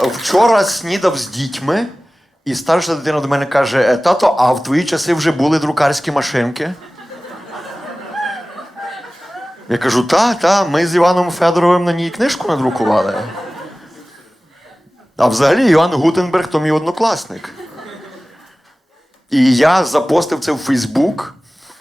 вчора снідав з дітьми, і старша дитина до мене каже: «Е, тато, а в твої часи вже були друкарські машинки? Я кажу, та, та, ми з Іваном Федоровим на ній книжку надрукували. А взагалі Іван Гутенберг то мій однокласник. І я запостив це в Фейсбук.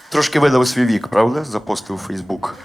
Трошки видав свій вік, правда? Запостив у Фейсбук.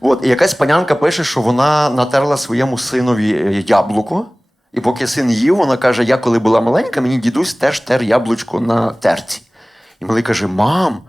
От, і якась панянка пише, що вона натерла своєму синові яблуко. І поки син їв, вона каже: Я коли була маленька, мені дідусь теж тер яблучко на терці. І малий каже: Мам,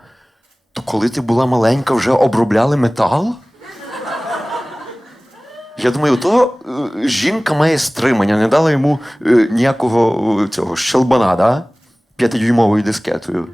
то коли ти була маленька, вже обробляли метал? Я думаю, то е, жінка має стримання, не дала йому е, ніякого е, цього щелбана, да? п'ятидюймовою дискетою.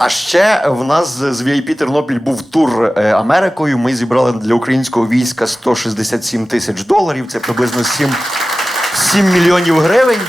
А ще в нас з VIP Тернопіль був тур е, Америкою. Ми зібрали для українського війська 167 тисяч доларів. Це приблизно 7, 7 мільйонів гривень.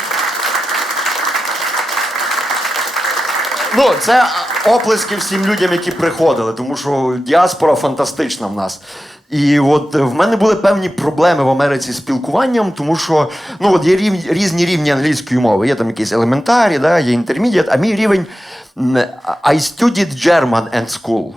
Ну, це оплески всім людям, які приходили, тому що діаспора фантастична в нас. І от в мене були певні проблеми в Америці з спілкуванням, тому що ну, от є рів, різні рівні англійської мови. Є там якісь елементарі, да, є інтермедіат, а мій рівень I studied German and school.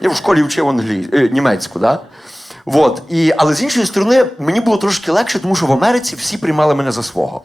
Я в школі вчив англій... е, німецьку, да? Вот. І, але з іншої сторони, мені було трошки легше, тому що в Америці всі приймали мене за свого.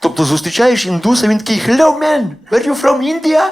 Тобто зустрічаєш індуса, він такий Hello, man! Where you from India?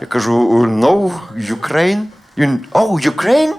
Я кажу, no, Ukraine. Він, oh, Ukraine?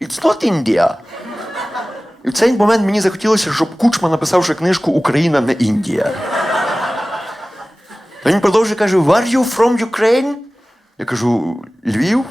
It's not India. І в цей момент мені захотілося, щоб Кучма написав ще книжку Україна не Індія. Він продовжує каже: Where you from Ukraine? Я кажу, Львів?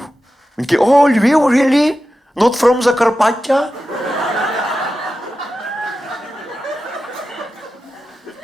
Він такий, о, Львів, really? Not from Закарпаття?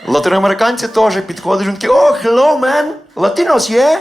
Латиноамериканці теж підходять, він такий, о, hello, man, Latinos, yeah?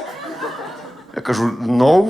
Я кажу, no,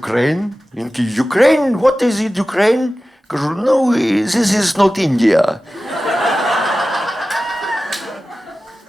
Ukraine. Він такий, Ukraine? What is it, Ukraine? Кажу, no, this is not India.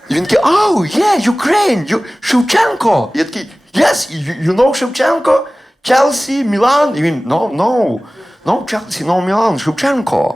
І він такий, oh, yeah, Ukraine, Шевченко. Я такий, yes, you, know Шевченко? Челсі, Мілан. І він, no, no, no, Челсі, no, Мілан, Шевченко.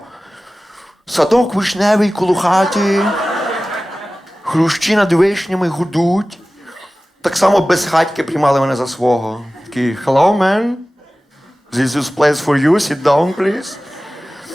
Садок вишневий коло хати. Хрущі над вишнями гудуть. Так само безхатьки приймали мене за свого. Такі, hello, man. This is place for you, sit down, please.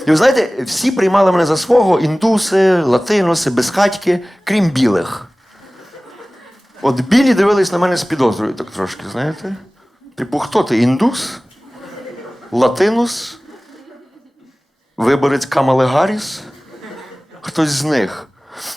І ви знаєте, всі приймали мене за свого індуси, латиноси, безхатьки, крім білих. От білі дивились на мене з підозрою так трошки, знаєте? Типу, хто ти? Індус? Латинус? Виборець Камали Гарріс? Хтось з них.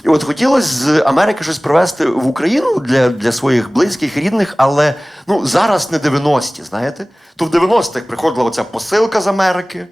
І от хотілося з Америки щось привезти в Україну для, для своїх близьких, рідних, але ну, зараз не 90-ті, знаєте? То в 90-х приходила оця посилка з Америки,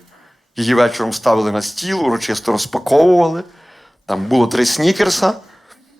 її вечором ставили на стіл, урочисто розпаковували. Там було три снікерса,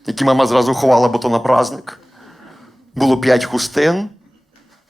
які мама зразу ховала, бо то на праздник. Було п'ять хустин,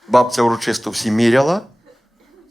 бабця урочисто всі міряла,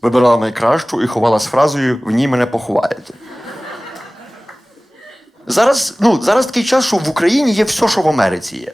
вибирала найкращу і ховала з фразою В ній мене поховаєте. Зараз, ну, зараз такий час, що в Україні є все, що в Америці є.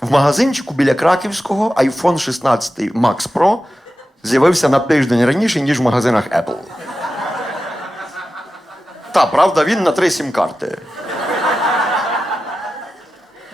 В магазинчику біля Краківського iPhone 16 Max Pro з'явився на тиждень раніше, ніж в магазинах Apple. Та, правда, він на три сім-карти.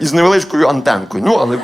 І з невеличкою антенкою. Ну, але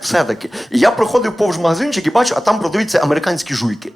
все-таки. І я проходив повз магазинчик і бачу, а там продаються американські жуйки.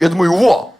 Я думаю, во!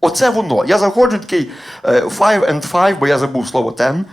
Оце воно. Я заходжу такий е, five and five, бо я забув слово ten.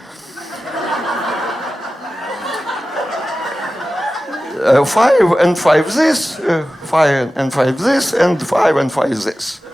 Е, Five and five this, е, five and five this, and five and five this.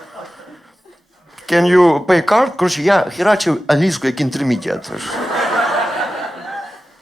Can you pay card? Коротше, я херачив англійську як інтермедіат.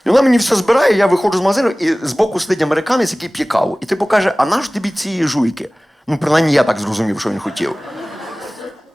І вона мені все збирає, я виходжу з магазину, і збоку сидить американець, який п'є каву. І типу каже: а наш тобі ці жуйки? Ну, принаймні, я так зрозумів, що він хотів.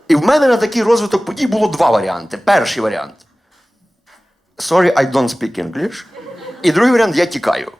І в мене на такий розвиток подій було два варіанти. Перший варіант. Sorry, I don't speak English. І другий варіант я тікаю.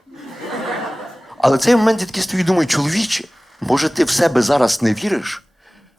Але цей момент я такий стою і думаю, чоловіче, може, ти в себе зараз не віриш,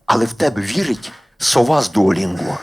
але в тебе вірить сова з Дуолінго.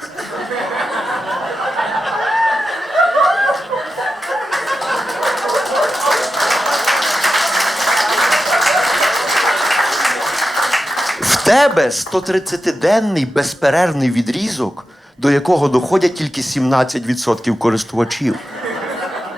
В тебе 130-денний безперервний відрізок, до якого доходять тільки 17% користувачів.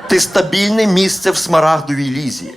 Ти стабільне місце в смарагдовій лізі.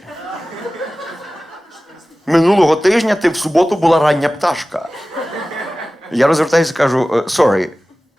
Минулого тижня ти в суботу була рання пташка. Я розвертаюся і кажу: «Е, sorry,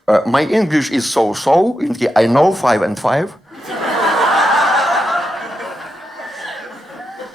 е, my English is so-so. Він такий, I know five and five.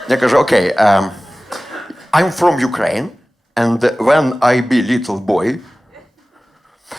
Я кажу, окей, um, I'm from Ukraine, and when I be little boy.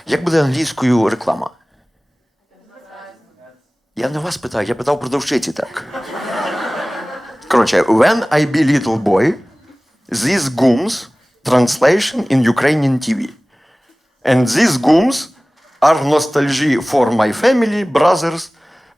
Як буде англійською реклама? Я не вас питаю, я питав продавчиці так. Коротше, when I be little boy, these gums translation in Ukrainian TV. And these gums are nostalgia for my family, brothers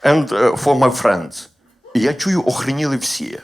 and uh, for my friends. І я чую, охреніли всі.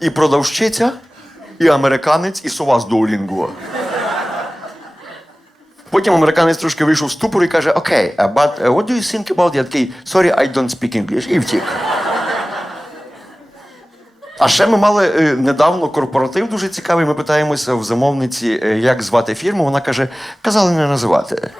І продавщиця, і американець, і сова з Duolingo. Потім американець трошки вийшов з ступору і каже: Окей, okay, but uh, what do you think about? Я такий, sorry, I don't speak English. І втік. А ще ми мали е, недавно корпоратив дуже цікавий. Ми питаємося в замовниці, е, як звати фірму. Вона каже: казали не називати.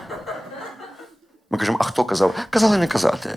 Ми кажемо, а хто казав? Казали не казати.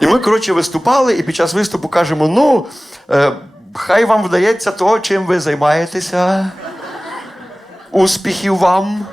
І ми, коротше, виступали, і під час виступу кажемо: ну, е, хай вам вдається то, чим ви займаєтеся. Успіхів вам.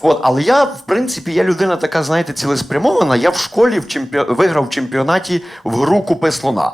От, але я, в принципі, я людина така, знаєте, цілеспрямована. Я в школі в чемпіо... виграв в чемпіонаті в гру Купи слона.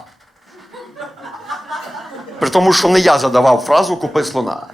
При тому, що не я задавав фразу Купи слона.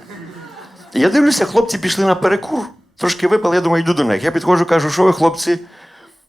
Я дивлюся, хлопці пішли на перекур, трошки випали, я думаю, йду до них. Я підходжу, кажу, що ви, хлопці,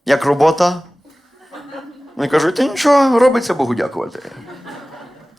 як робота? Вони кажуть, та нічого, робиться Богу дякувати.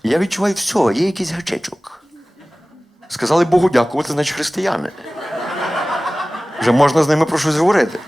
Я відчуваю, все, є якийсь гачечок. Сказали Богу дякувати, значить християни. Вже можна з ними про щось говорити.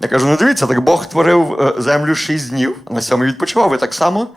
Я кажу: ну дивіться, так Бог творив е, землю шість днів, а на сьомий відпочивав. Ви так само.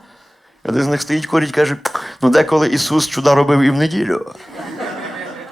І Один з них стоїть, коріть, каже: ну деколи Ісус чуда робив і в неділю.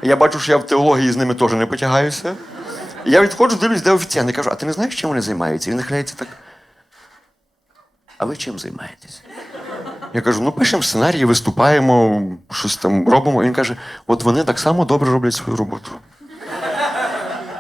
Я бачу, що я в теології з ними теж не потягаюся. Я відходжу, дивлюсь, де офіціант. Я кажу, а ти не знаєш, чим вони займаються? Він нахиляється так. А ви чим займаєтесь? Я кажу, ну пишемо сценарії, виступаємо, щось там робимо. І він каже, от вони так само добре роблять свою роботу.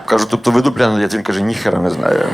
Кажу, тобто ви дупляно даєте? Він каже, ніхера не знаю.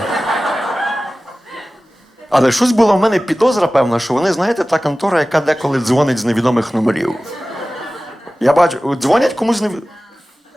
Але щось було в мене підозра, певна, що вони, знаєте, та контора, яка деколи дзвонить з невідомих номерів. Я бачу, дзвонять комусь з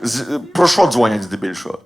з... Про що дзвонять здебільшого?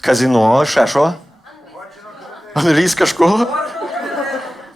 Казіно, ще що? Англійська школа?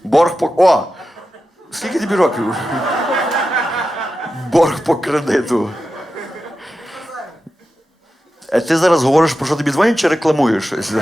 Борг по. О! Скільки тобі років? Борг по кредиту. Е, Ти зараз говориш, про що тобі дзвонять, чи рекламуєш щось?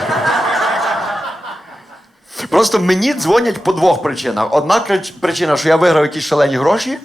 Просто мені дзвонять по двох причинах. Одна причина, що я виграв якісь шалені гроші.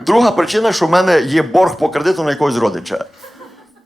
Друга причина, що в мене є борг по кредиту на якогось родича.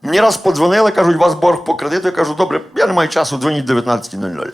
Мені раз подзвонили, кажуть, у вас борг по кредиту. Я кажу, добре, я не маю часу, дзвоніть 19.00.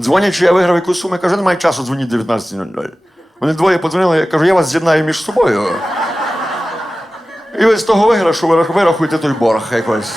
Дзвонять, що я виграв якусь суму, я кажу, немає часу, дзвоніть 19.00. Вони двоє подзвонили, я кажу, я вас з'єднаю між собою. І ви з того виграшу вирах- вирахуйте той борг якось.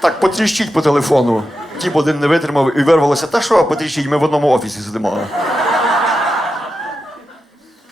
Так, потріщіть по телефону. Тіп один не витримав і вирвалося. Та що, потріщіть, ми в одному офісі сидимо.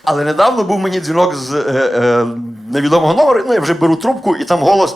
Але недавно був мені дзвінок з е, е, невідомого номеру, ну я вже беру трубку, і там голос: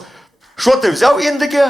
Що ти взяв індики?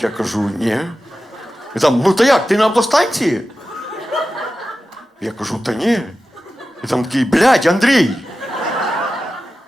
Я кажу, ні. І там, ну та як, ти на автостанції? Я кажу, та ні. І там такий, блядь, Андрій.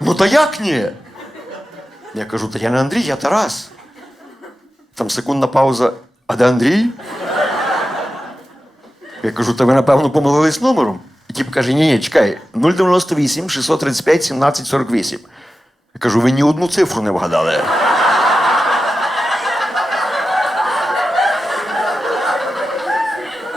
Ну та як ні? Я кажу, та я не Андрій, я Тарас. Там секундна пауза. А де Андрій? Я кажу, та ви, напевно, помилились номером. І тіп каже, ні, ні, чекай, 098 635 17 48. Я кажу, ви ні одну цифру не вгадали.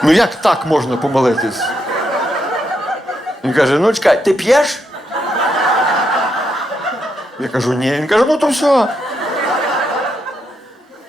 Ну як так можна помилитись? Він каже: ну чекай, ти п'єш? Я кажу, ні. Він каже, ну то все.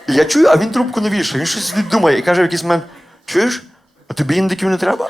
І я чую, а він трубку не вішає. Він щось думає і каже в якийсь момент: чуєш, а тобі індиків не треба?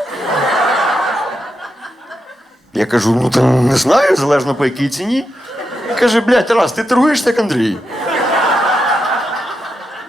Я кажу, ну та не знаю, залежно по якій ціні. Він каже, блядь, Тарас, ти торгуєш як Андрій.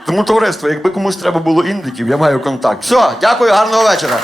Тому товариство, якби комусь треба було індиків, я маю контакт. Все, дякую, гарного вечора.